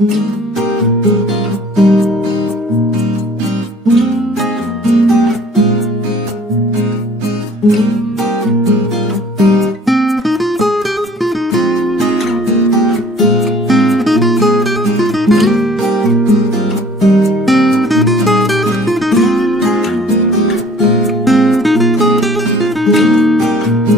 Thank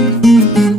Música